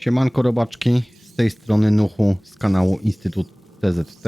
Siemanko robaczki, z tej strony Nuchu z kanału Instytut TZT.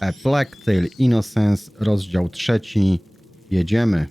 A Plague Tale Innocence, rozdział trzeci. Jedziemy.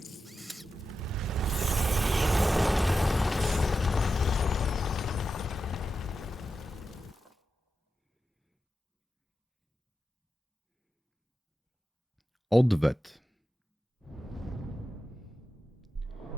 Odwet.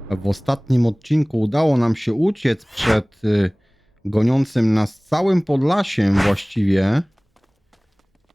W ostatnim odcinku udało nam się uciec przed y, goniącym nas całym Podlasiem właściwie.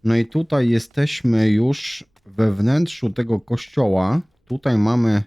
No i tutaj jesteśmy już we wnętrzu tego kościoła. Tutaj mamy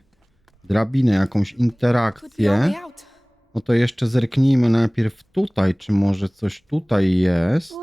drabinę, jakąś interakcję. No to jeszcze zerknijmy najpierw tutaj, czy może coś tutaj jest.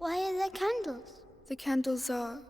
Why are there candles? The candles are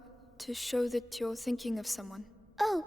to show that you're thinking of someone. Oh,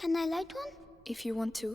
can I light one? If you want to,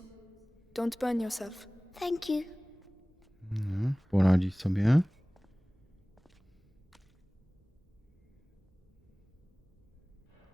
don't burn yourself. Thank you. Poradzi sobie.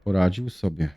Poradził sobie.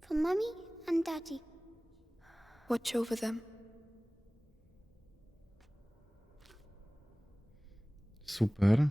For Mummy and Daddy. Watch over them. Super.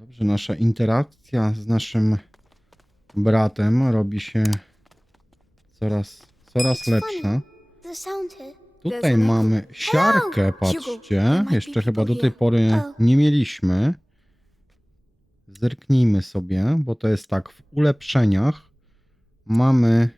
Dobrze, nasza interakcja z naszym bratem robi się coraz, coraz lepsza. Tutaj mamy siarkę, patrzcie. Jeszcze chyba do tej pory Oh. nie mieliśmy. Zerknijmy sobie, bo to jest tak, w ulepszeniach mamy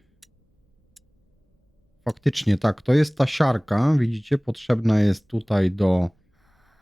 faktycznie tak, to jest ta siarka, widzicie, potrzebna jest tutaj do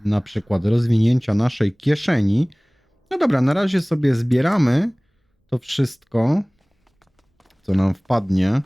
na przykład rozwinięcia naszej kieszeni. No dobra, na razie sobie zbieramy to wszystko, co nam wpadnie.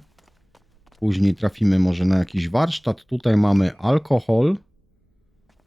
Później trafimy może na jakiś warsztat. Tutaj mamy alkohol,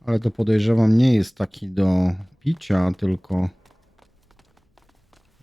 ale to podejrzewam nie jest taki do picia, tylko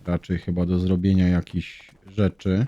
raczej chyba do zrobienia jakichś rzeczy.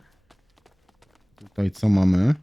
Tutaj co mamy?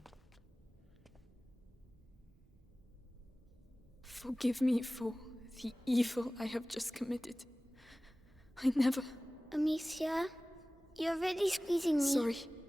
Forgive me for the evil I have just committed. I never. Amicia, you're really squeezing me. Sorry.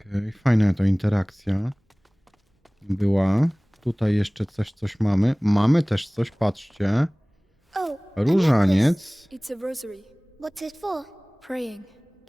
Okej, fajna to interakcja była. Tutaj jeszcze coś, coś mamy. Mamy też coś, patrzcie. Różaniec. It's a rosary. What's it for? Praying.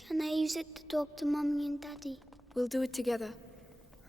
Can I use it to talk to Mummy and Daddy? We'll do it together.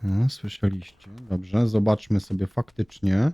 No, słyszeliście. Dobrze, zobaczmy sobie faktycznie.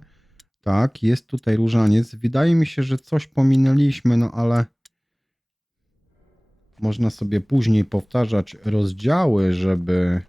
Tak, jest tutaj różaniec. Wydaje mi się, że coś pominęliśmy, no ale można sobie później powtarzać rozdziały, żeby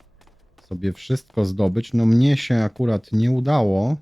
sobie wszystko zdobyć. No mnie się akurat nie udało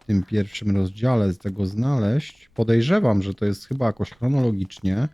w tym pierwszym rozdziale z tego znaleźć. Podejrzewam, że to jest chyba jakoś chronologicznie.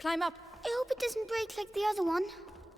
Climb up. I hope it doesn't break like the other one.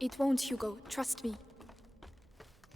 It won't, Hugo. Trust me.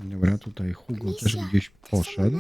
Dobra, tutaj Hugo też gdzieś poszedł.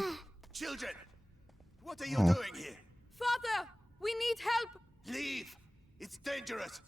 Children, what are you Oh. doing here? Father, we need help. Leave! It's dangerous!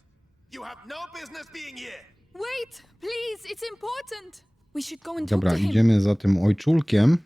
You have no business being here! Wait, please. It's important. We should go and talk Dobra, to him. idziemy za tym ojczulkiem.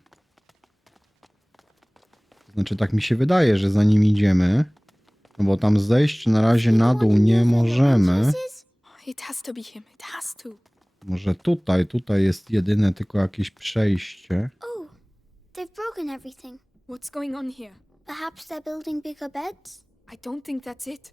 Znaczy, tak mi się wydaje, że za nim idziemy. No bo tam zejść na razie na dół nie możemy. It has to be him. It has to. Może tutaj, tutaj jest jedyne tylko jakieś przejście. Oh, they've broken everything. What's going on here? Perhaps they're building bigger beds? I don't think that's it.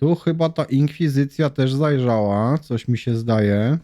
Tu chyba ta inkwizycja też zajrzała, coś mi się zdaje.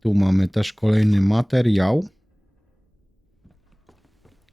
Tu mamy też kolejny materiał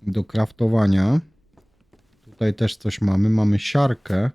do kraftowania. Tutaj też coś mamy. Mamy siarkę.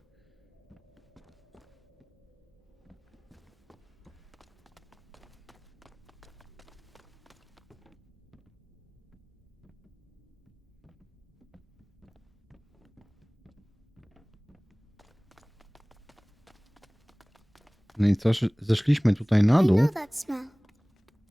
No i co, zeszliśmy tutaj na dół.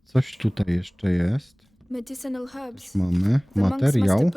Coś tutaj jeszcze jest. Medicinal herbs. Mamy materiał.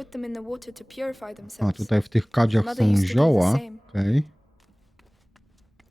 A tutaj w tych kadziach są zioła. Okej.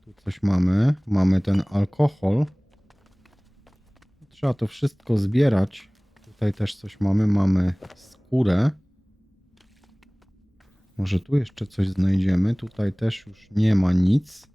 Tu coś mamy. Mamy ten alkohol. Trzeba to wszystko zbierać. Tutaj też coś mamy. Mamy skórę. Może tu jeszcze coś znajdziemy. Tutaj też już nie ma nic.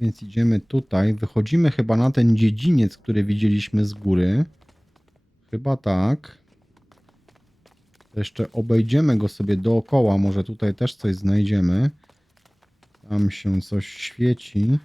Więc idziemy tutaj. Wychodzimy chyba na ten dziedziniec, który widzieliśmy z góry. Chyba tak. Jeszcze obejdziemy go sobie dookoła. Może tutaj też coś znajdziemy. Tam się coś świeci.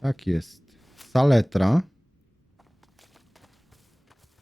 Tak jest. Saletra.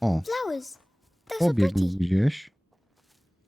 O, pobiegł gdzieś.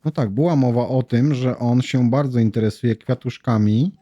No tak, była mowa o tym, że on się bardzo interesuje kwiatuszkami.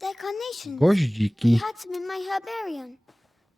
They're carnations. We Goździki. had some in my herbarium,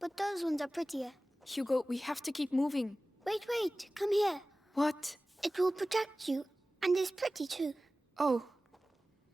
but those ones are prettier. Hugo, we have to keep moving. Wait, wait, come here. What? It will protect you, and it's pretty too. Oh.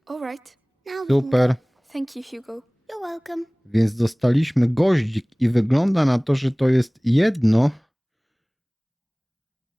All right. Now we can Super. Thank you, Hugo. go. You're welcome. Więc dostaliśmy goździk i wygląda na to, że to jest jedno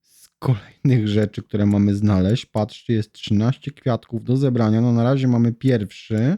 z kolejnych rzeczy, które mamy znaleźć. Patrzcie, jest 13 kwiatków do zebrania. No na razie mamy pierwszy.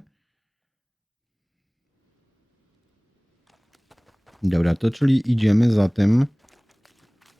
Dobra, to czyli idziemy za tym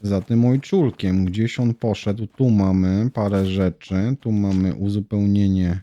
za tym ojczulkiem. Gdzieś on poszedł. Tu mamy parę rzeczy. Tu mamy uzupełnienie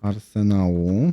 arsenału.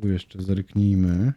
Tu jeszcze zerknijmy.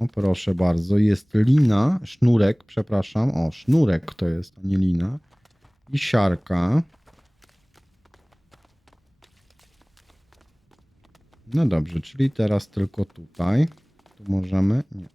O, proszę bardzo. Jest lina, sznurek, przepraszam. O, sznurek to jest, a nie lina. I siarka. No dobrze, czyli teraz tylko tutaj. Tu możemy? Nie.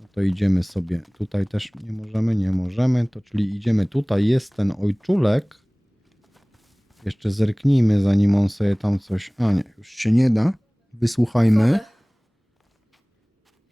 No to idziemy sobie. Tutaj też nie możemy, nie możemy. To czyli idziemy tutaj. Jest ten ojczulek. Jeszcze zerknijmy, zanim on sobie tam coś. A nie, już się nie da. Wysłuchajmy.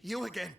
You again.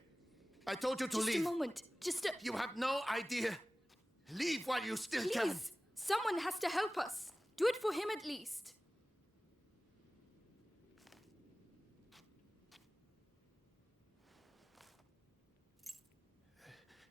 I told you to just a leave. moment. Just a. You have no idea. Leave while you still can. Please. Someone has to help us. Do it for him at least.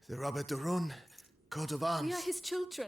The Robert de Rune, coat of arms. We are his children.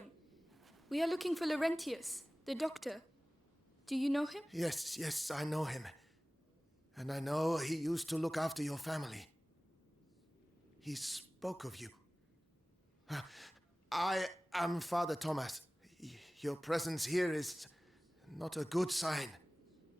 We are looking for Laurentius, the doctor. Do you know him? Yes, yes, I know him. And I know he used to look after your family. He spoke of you. I am Father Thomas. Your presence here is not a good sign.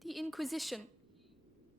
The Inquisition.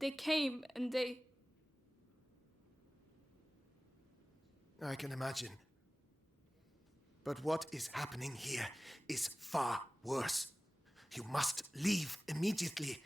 They came and they. I can imagine. But what is happening here is far worse. You must leave immediately,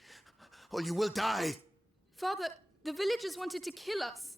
or you will die. Father, the villagers wanted to kill us.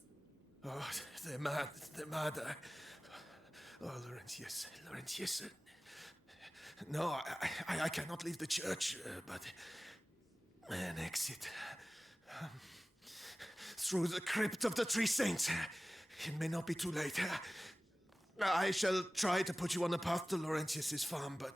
Oh, they're mad. They're mad. I... Oh, Laurentius. Laurentius. uh, No, I, I, I cannot leave the church, uh, but an exit. Um, through the crypt of the Three Saints. It may not be too late. I shall try to put you on the path to Laurentius's farm, but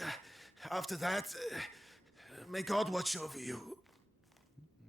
uh, after that, uh, may God watch over you.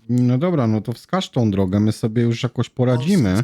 No dobra, no to wskaż tą drogę. My sobie już jakoś poradzimy.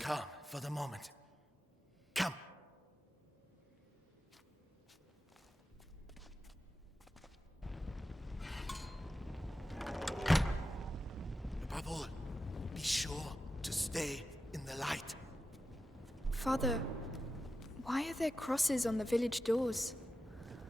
Father, why are there crosses on the village doors?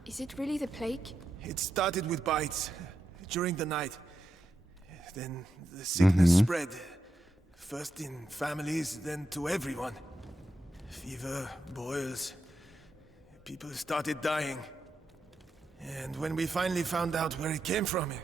Is it really the plague? It started with bites during the night. Then the mm-hmm. sickness spread. First in families, then to everyone. Fever, boils. People started dying. And when we finally found out where it came from,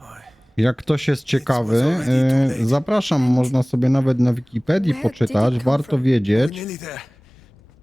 oh, Jak ktoś jest ciekawy, e, zapraszam, można sobie nawet na Wikipedii poczytać. Warto wiedzieć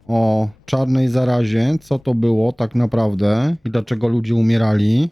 o czarnej zarazie, co to było tak naprawdę i dlaczego ludzie umierali.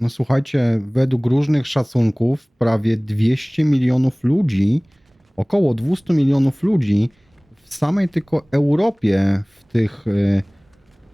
No słuchajcie, według różnych szacunków prawie 200 milionów ludzi, około 200 milionów ludzi w samej tylko Europie w tych y,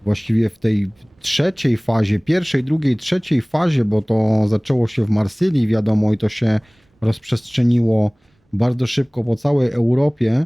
właściwie w tej trzeciej fazie, pierwszej, drugiej, trzeciej fazie, bo to zaczęło się w Marsylii, wiadomo, i to się rozprzestrzeniło bardzo szybko po całej Europie.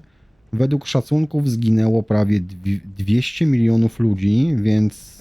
Według szacunków zginęło prawie dwi- 200 milionów ludzi, więc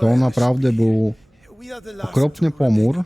to naprawdę był okropny pomór.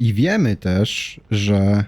I wiemy też, że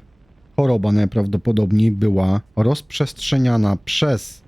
choroba najprawdopodobniej była rozprzestrzeniana przez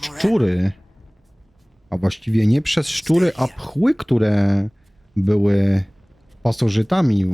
szczury, a właściwie nie przez szczury, a pchły, które były pasożytami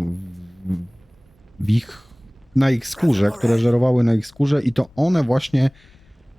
w, ich, na ich skórze, które żerowały na ich skórze i to one właśnie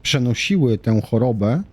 przenosiły tę chorobę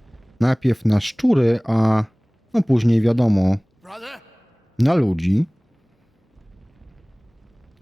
najpierw na szczury, a no później wiadomo, na ludzi.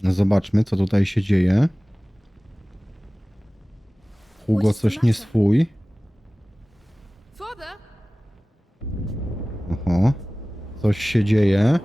No Zobaczmy, co tutaj się dzieje. Hugo coś nie swój. Oho. Coś się dzieje.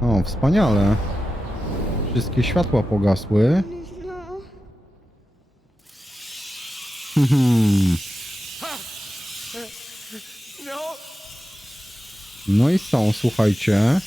O, wspaniale. Wszystkie światła pogasły. No. Hmm. No! No i są, słuchajcie. No!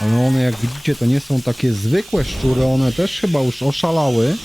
Ale one, jak widzicie, to nie są takie zwykłe szczury, one też chyba już oszalały.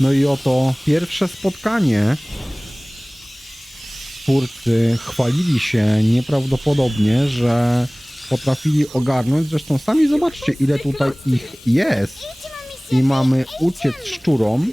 No i oto pierwsze spotkanie. Twórcy chwalili się nieprawdopodobnie, że potrafili ogarnąć. Zresztą sami zobaczcie, ile tutaj ich jest. I mamy uciec szczurom.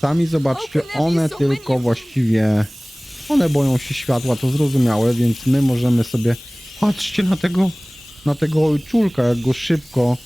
Sami zobaczcie, one tylko właściwie. One boją się światła, to zrozumiałe, więc my możemy sobie. Patrzcie na tego. Na tego ojczulka, jak go szybko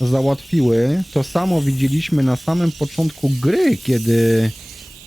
załatwiły. To samo widzieliśmy na samym początku gry, kiedy.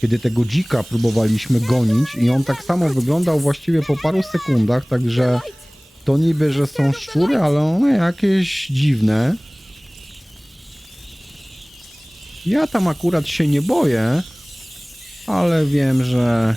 Kiedy tego dzika próbowaliśmy gonić i on tak samo wyglądał właściwie po paru sekundach, także to niby, że są szczury, ale one jakieś dziwne. Ja tam akurat się nie boję, ale wiem, że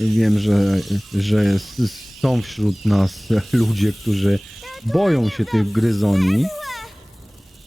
wiem, że, że jest, są wśród nas ludzie, którzy boją się tych gryzoni.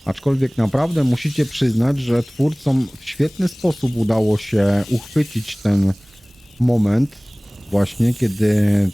Aczkolwiek naprawdę musicie przyznać, że twórcom w świetny sposób udało się uchwycić ten moment, właśnie kiedy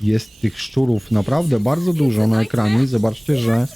jest tych szczurów naprawdę bardzo dużo na ekranie. Zobaczcie, że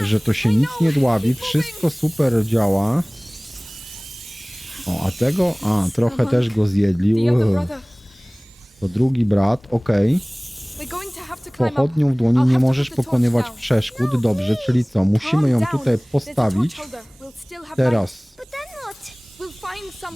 że to się nic nie dławi, wszystko super działa. O, a tego, a, trochę też go zjedli. brother. To drugi brat, okej. Up. Pochodnią w dłoni nie możesz pokonywać przeszkód. Dobrze, czyli co? Musimy ją tutaj postawić. Teraz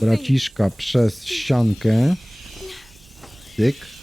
braciszka przez ściankę. Tyk.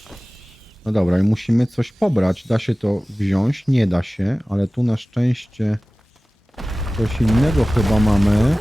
No dobra, i musimy coś pobrać. Da się to wziąć? Nie da się, ale tu na szczęście coś innego chyba mamy.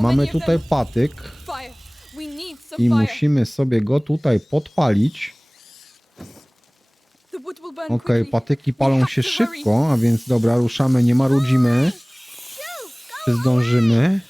Mamy tutaj patyk. I musimy sobie go tutaj podpalić. Okej, quickly. patyki palą się szybko, a więc dobra, ruszamy, nie marudzimy. Czy zdążymy?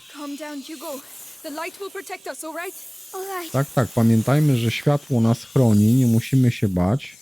Tak, tak, pamiętajmy, że światło nas chroni, nie musimy się bać.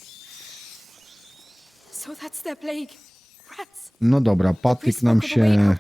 No dobra, patyk nam się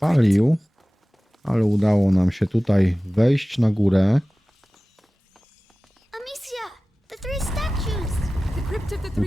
palił, ale udało nam się tutaj wejść na górę.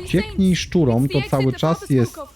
Ucieknij szczurom, to cały czas jest. Oh,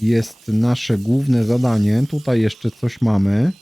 jest nasze główne zadanie. Tutaj jeszcze coś mamy.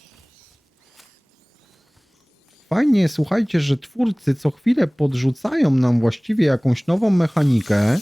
Fajnie, słuchajcie, że twórcy co chwilę podrzucają nam właściwie jakąś nową mechanikę.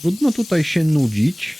Trudno tutaj się nudzić.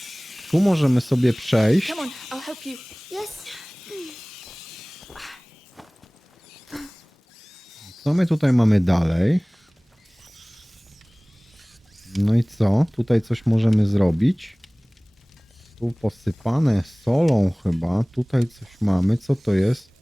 Tu możemy sobie przejść. Come on, I'll help you. Yes. Co my tutaj mamy dalej? No i co? Tutaj coś możemy zrobić. Tu posypane solą chyba. Tutaj coś mamy. Co to jest?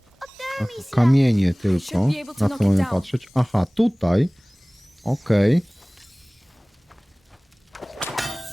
Kamienie tylko. Na co mamy patrzeć? Aha, tutaj. Okej.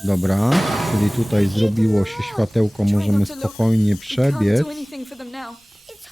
Dobra, czyli tutaj zrobiło się światełko, możemy spokojnie przebiec.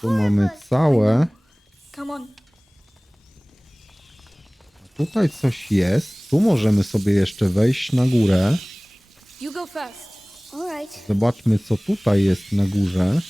Tu mamy całe. Tutaj coś jest. Tu możemy sobie jeszcze wejść na górę. Zobaczmy, co tutaj jest na górze.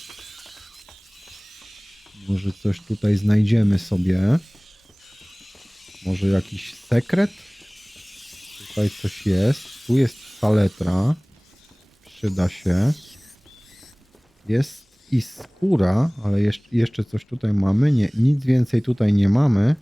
Może coś tutaj znajdziemy sobie. Może jakiś sekret? Tutaj coś jest. Tu jest saletra. Przyda się. Jest i skóra, ale jeszcze coś tutaj mamy. Nie, nic więcej tutaj nie mamy,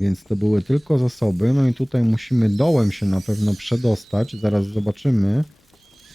więc to były tylko zasoby. No i tutaj musimy dołem się na pewno przedostać. Zaraz zobaczymy.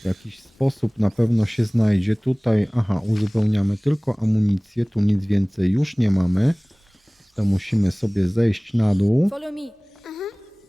W jakiś sposób na pewno się znajdzie. Tutaj, aha, uzupełniamy tylko amunicję. Tu nic więcej już nie mamy. To musimy sobie zejść na dół. Follow me.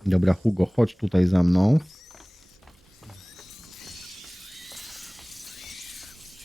Dobra, Hugo, chodź tutaj za mną.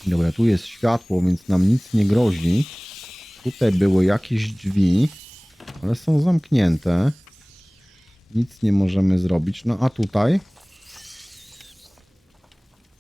Dobra, tu jest światło, więc nam nic nie grozi. Tutaj były jakieś drzwi, ale są zamknięte. Nic nie możemy zrobić. No a tutaj?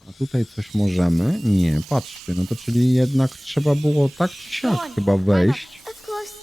A tutaj coś możemy? Nie, patrzcie, no to czyli jednak trzeba było tak czy siak chyba wejść, Of course.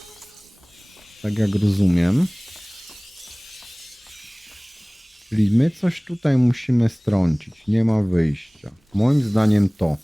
tak jak rozumiem. Czyli my coś tutaj musimy strącić. Nie ma wyjścia. Moim zdaniem to.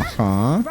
Aha.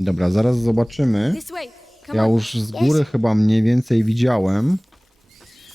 Dobra, zaraz zobaczymy. Come Ja on. już z góry chyba mniej więcej widziałem,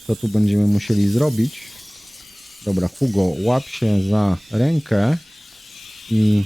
co tu będziemy musieli zrobić. Dobra, Hugo, łap się za rękę i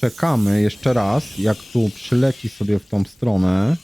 czekamy jeszcze raz, jak tu przyleci sobie w tą stronę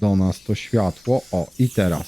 do nas to światło. O, i teraz.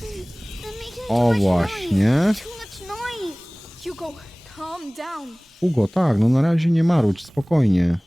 They're making O, właśnie. noise. Too much noise. Hugo, calm down. Hugo, tak, no na razie nie marudź, spokojnie.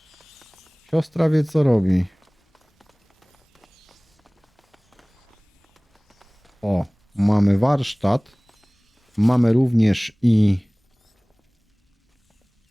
Siostra wie, co robi. O, mamy warsztat. Mamy również i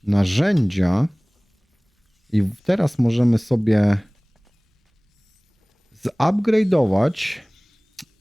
narzędzia. I teraz możemy sobie zupgrade'ować.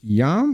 Ja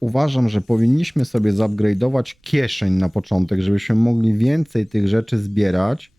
uważam, że powinniśmy sobie zupgrade'ować kieszeń na początek, żebyśmy mogli więcej tych rzeczy zbierać,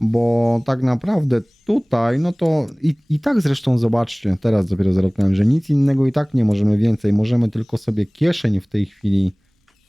bo tak naprawdę tutaj, no to i, i tak zresztą zobaczcie, teraz dopiero zerknąłem, że nic innego i tak nie możemy więcej, możemy tylko sobie kieszeń w tej chwili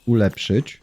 ulepszyć.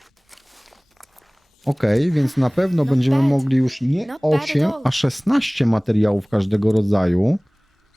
Ok, więc na pewno będziemy mogli już nie Not bad at 8, all. a 16 materiałów każdego rodzaju,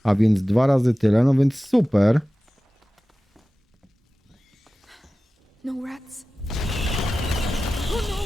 a więc dwa razy tyle, no więc super. No rats. Oh no,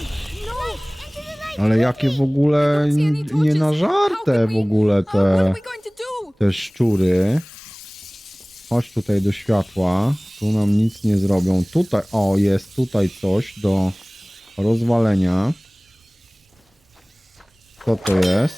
no! Ale jakie w ogóle nie na can w ogóle te, te szczury. Chodź tutaj do światła. Tu nam nic nie zrobią. Tutaj, o jest tutaj coś do rozwalenia. Co to jest?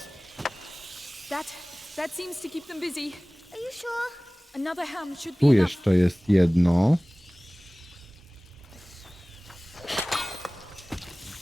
Tu jeszcze jest jedno.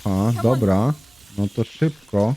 A, dobra. No to szybko.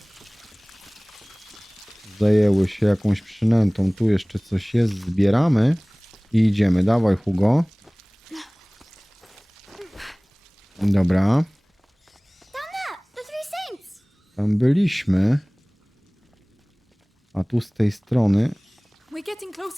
Zajęły się jakąś przynętą. Tu jeszcze coś jest. Zbieramy. I idziemy. Dawaj, Hugo. Dobra. Tam byliśmy. A tu z tej strony.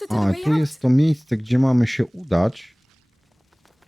A, tu jest to miejsce, gdzie mamy się udać.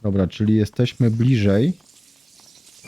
Dobra, czyli jesteśmy bliżej.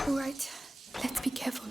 Right, let's be careful.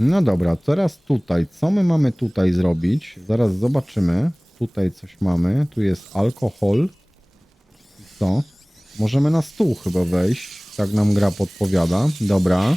No dobra, teraz tutaj. Co my mamy tutaj zrobić? Zaraz zobaczymy. Tutaj coś mamy. Tu jest alkohol. Co? Możemy na stół chyba wejść. Tak nam gra podpowiada. Dobra.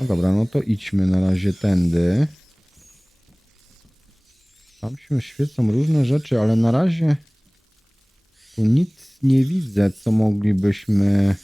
No dobra, no to idźmy na razie tędy. Tam się świecą różne rzeczy, ale na razie nic nie widzę, co moglibyśmy,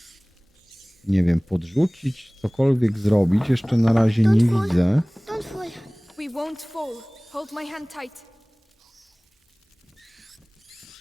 nie wiem, podrzucić, cokolwiek zrobić. Jeszcze na razie nie widzę. Don't fall. We won't fall. Hold my hand tight.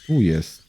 Tu jest.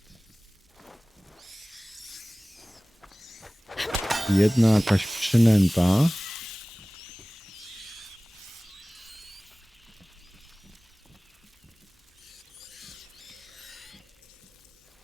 Jedna jakaś przynęta.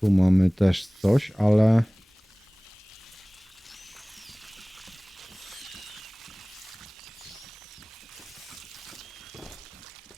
Tu mamy też coś, ale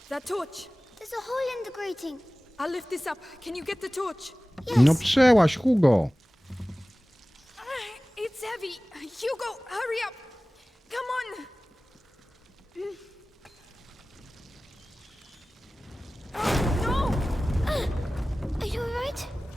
That torch. There's a hole in the grating. I'll lift this up. Can you get the torch? Yes. no przełaś, Hugo. Ah, It's heavy. Hugo, hurry up. Come on.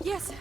Yes,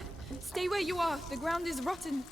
stay where you are. The ground is rotten.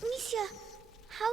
Misha, how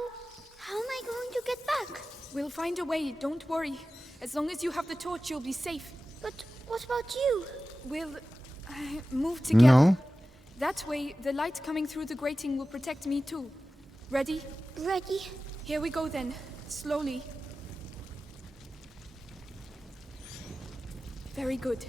how am I going to get back? We'll find a way, don't worry. As long as you have the torch, you'll be safe. But what about you? We'll uh, move together. No. That way, the light coming through the grating will protect me too. Ready? Ready? Here we go then. Slowly. Very good.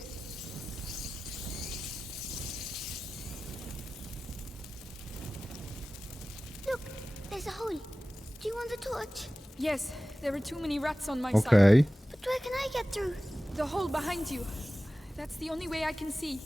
Torch? Yes, there are too many rats on my side. Okej. But where can I get through? The hole behind you. That's the only way I can see.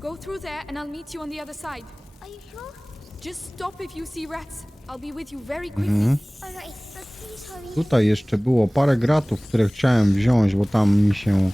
Go through there and I'll meet you on the other side. Are you sure? Just stop if you see rats. I'll be with you very quickly. Alright, but please hurry. Tutaj jeszcze było parę gratów, które chciałem wziąć, bo tam mi się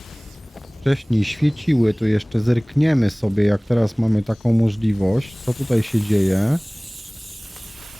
wcześniej świeciły. Tu jeszcze zerkniemy sobie, jak teraz mamy taką możliwość. Co tutaj się dzieje?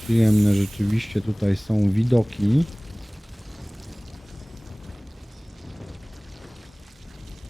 Przyjemne rzeczywiście tutaj są widoki.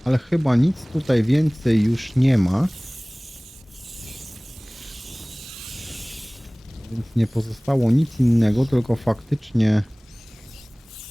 Ale chyba nic tutaj więcej już nie ma. Więc nie pozostało nic innego, tylko faktycznie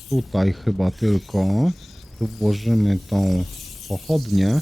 tutaj chyba tylko. Tu włożymy tą pochodnię,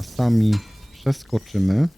a sami przeskoczymy.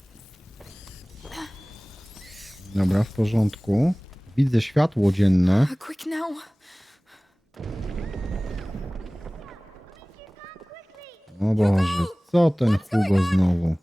Dobra, w porządku. Widzę światło dzienne. Quick now. O Boże, co ten Hugo znowu?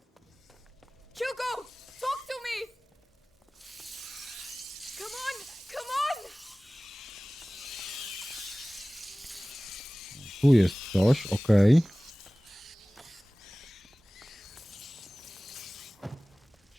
Hugo, talk to me. Come on, come on. Tu jest coś, okej.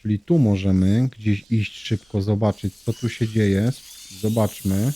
Czyli tu możemy gdzieś iść szybko, zobaczyć co tu się dzieje. Zobaczmy.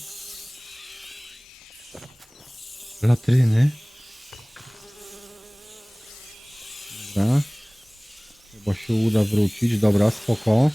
Latryny. Dobra. Chyba się uda wrócić. Dobra, spoko.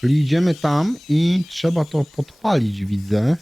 Czyli idziemy tam i trzeba to podpalić, widzę.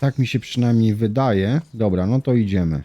Tak mi się przynajmniej wydaje. Dobra, no to idziemy.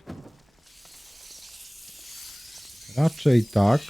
Raczej tak.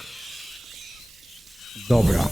Dobra.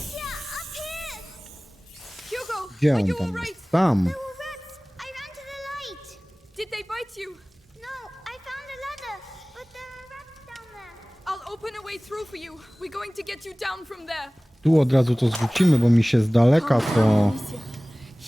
Gdzie on tam jest? Tam. There were rats. I ran to the light. Did they bite you? No, I found a ladder, but there are rats down there. I'll open a way through for you. We're going to get you down from there. Tu od razu to zrzucimy, bo mi się z daleka to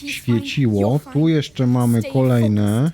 świeciło. Tu jeszcze mamy kolejne.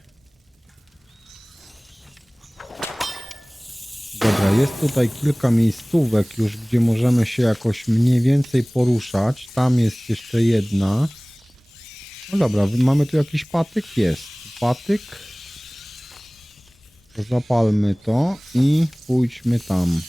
Dobra, jest tutaj kilka miejscówek już, gdzie możemy się jakoś mniej więcej poruszać. Tam jest jeszcze jedna. No dobra, mamy tu jakiś patyk? Jest. Patyk. Zapalmy to i pójdźmy tam.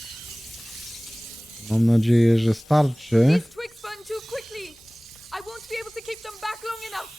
Mam nadzieję, że starczy. These twigs burn too quickly. I won't be able to keep them back long enough.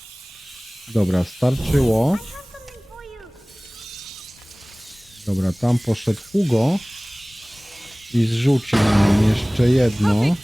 Dobra, starczyło. I have something for you. Dobra, tam poszedł Hugo i zrzucił nam jeszcze jedno.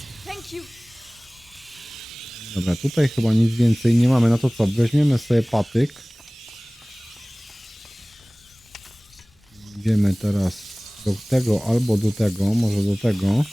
Dobra, tutaj chyba nic więcej nie mamy. No to co, weźmiemy sobie patyk. Idziemy teraz do tego albo do tego, może do tego.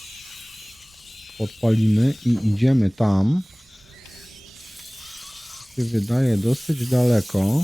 Podpalimy i idziemy tam. Się wydaje dosyć daleko.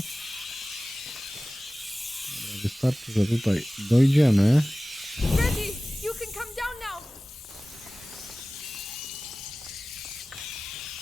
Wystarczy, że tutaj dojdziemy.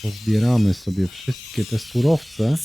Pozbieramy sobie wszystkie te surowce.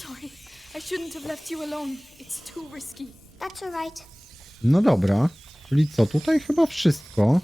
No dobra, czyli co, tutaj chyba wszystko.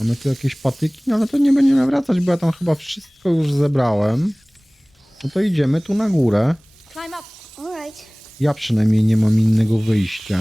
Mamy tu jakieś patyki, no ale to nie będziemy wracać, bo ja tam chyba wszystko już zebrałem. No to idziemy tu na górę. Ja przynajmniej nie mam innego wyjścia.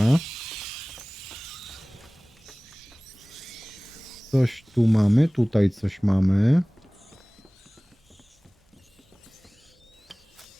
Coś tu mamy, tutaj coś mamy.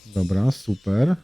Dobra, super.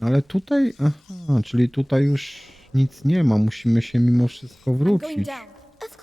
Ale tutaj, aha, czyli tutaj już nic nie ma. Musimy się mimo wszystko wrócić.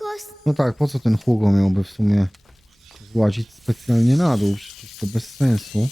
Course. No tak, po co ten Hugo miałby w sumie złazić specjalnie na dół? Przecież to bez sensu.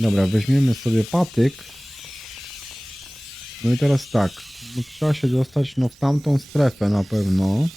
Dobra, weźmiemy sobie patyk. No i teraz tak. No, trzeba się dostać no, w tamtą strefę na pewno.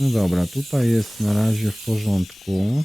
No dobra, tutaj jest na razie w porządku.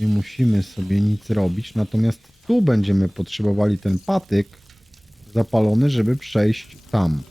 Nie musimy sobie nic robić, natomiast tu będziemy potrzebowali ten patyk zapalony, żeby przejść tam.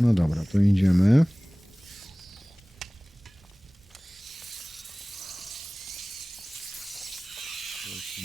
No dobra, to idziemy.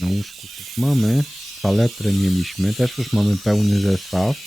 Na łóżku coś mamy. Saletrę mieliśmy, też już mamy pełny zestaw.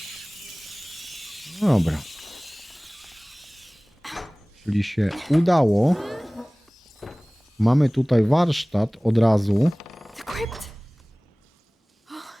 Dobra. Czyli się udało. Mamy tutaj warsztat od razu. Oh.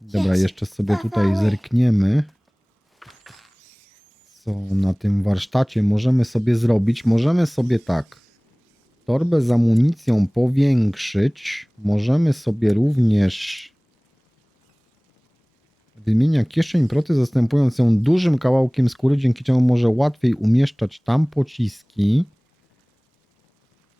Dobra, jeszcze sobie tutaj zerkniemy. Co na tym warsztacie możemy sobie zrobić? Możemy sobie tak. Torbę z amunicją powiększyć. Możemy sobie również wymienia kieszeń proty, zastępując ją dużym kawałkiem skóry, dzięki czemu może łatwiej umieszczać tam pociski.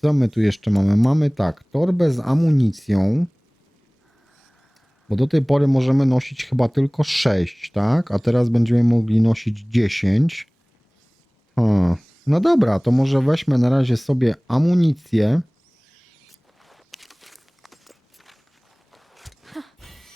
Co my tu jeszcze mamy? Mamy tak, torbę z amunicją. Bo do tej pory możemy nosić chyba tylko 6, tak? A teraz będziemy mogli nosić 10. Ha. No dobra, to może weźmy na razie sobie amunicję.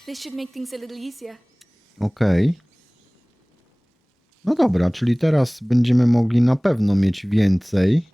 This should make things a little easier. Okej. No dobra, czyli teraz będziemy mogli na pewno mieć więcej.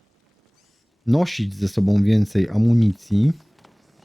Nosić ze sobą więcej amunicji.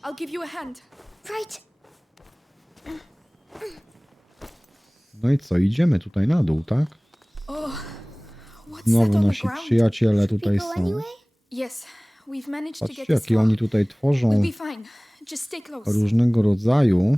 I'll give you a hand. Right. No i co, idziemy tutaj na dół, tak? That Znowu nasi przyjaciele tutaj są. anyway? Yes, we've managed to Patrzcie, get jakie oni tutaj tworzą. Różnego rodzaju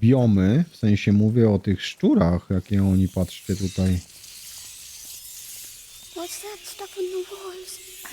biomy, w sensie mówię o tych szczurach, jakie oni, patrzcie tutaj.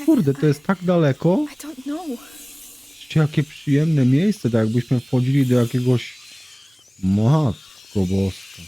Kurde, to jest tak daleko. Patrzcie, jakie przyjemne miejsce, tak jakbyśmy wchodzili do jakiegoś... Matko boska.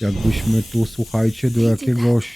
Jakbyśmy tu, słuchajcie, do jakiegoś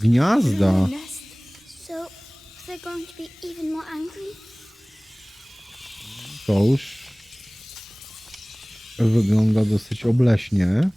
gniazda. So they're going to be even more angry? To już wygląda dosyć obleśnie.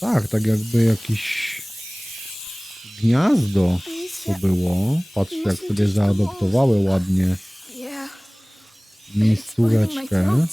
Tak, tak jakby jakiś gniazdo to było. Patrzcie, jak sobie zaadoptowały ładnie miejscóweczkę.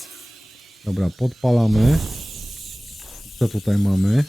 Dobra, podpalamy. Co tutaj mamy?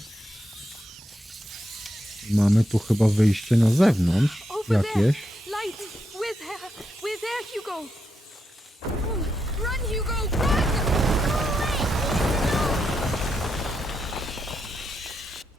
Mamy tu chyba wyjście na zewnątrz jakieś. Run, Hugo, run!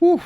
Uff.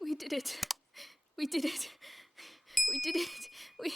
We did it. We did it. We did it. We.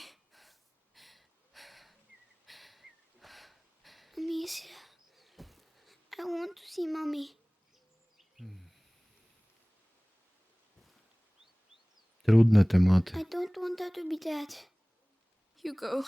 Amicia. I want to see mommy. Hmm. Trudne tematy. I don't want her to be dead. Hugo.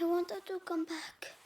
I want her to come back.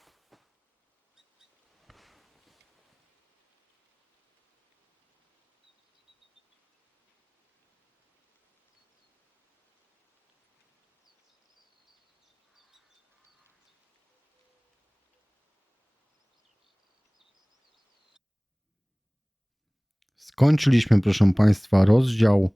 Skończyliśmy, proszę Państwa, rozdział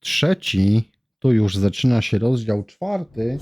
trzeci. Tu już zaczyna się rozdział czwarty.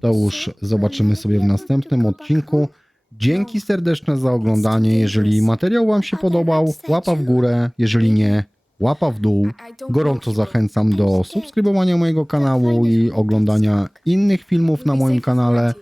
To już zobaczymy sobie w następnym odcinku. Dzięki serdeczne za oglądanie. Jeżeli materiał Wam się podobał, łapa w górę. Jeżeli nie, łapa w dół. Gorąco zachęcam do subskrybowania mojego kanału i oglądania innych filmów na moim kanale.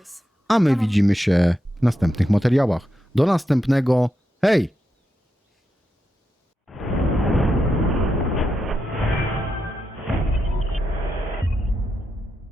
A my widzimy się w następnych materiałach. Do następnego. Hej!